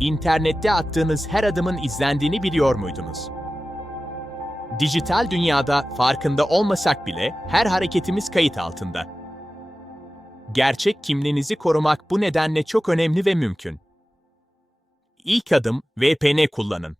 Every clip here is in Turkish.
İnternette attığınız her adımın izlendiğini biliyor muydunuz? Dijital dünyada farkında olmasak bile her hareketimiz kayıt altında. Gerçek kimliğinizi korumak bu nedenle çok önemli ve mümkün. İlk adım VPN kullanın.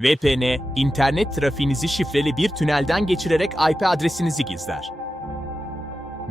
VPN, internet trafiğinizi şifreli bir tünelden geçirerek IP adresinizi gizler.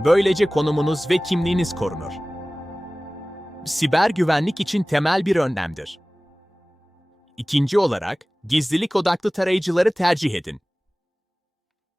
Böylece konumunuz ve kimliğiniz korunur. Siber güvenlik için temel bir önlemdir. İkinci olarak, gizlilik odaklı tarayıcıları tercih edin.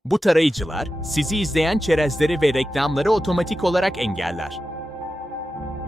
Bu tarayıcılar, sizi izleyen çerezleri ve reklamları otomatik olarak engeller.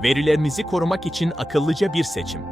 Verilerinizi korumak için akıllıca bir seçim.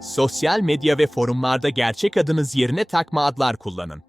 Sosyal medya ve forumlarda gerçek adınız yerine takma adlar kullanın.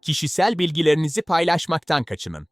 Kişisel bilgilerinizi paylaşmaktan kaçının.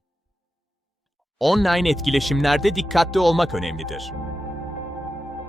Online etkileşimlerde dikkatli olmak önemlidir.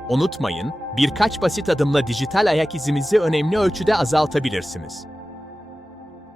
Unutmayın, birkaç basit adımla dijital ayak izimizi önemli ölçüde azaltabilirsiniz.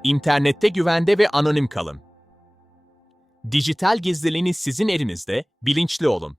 İnternette güvende ve anonim kalın. Dijital gizliliğiniz sizin elinizde, bilinçli olun.